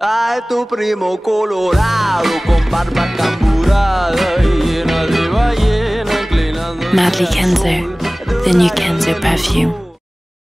Ay, tu primo colorado con barba camburada y llena de ballena inclinando. Madly Kenzo, the new Kenzo perfume.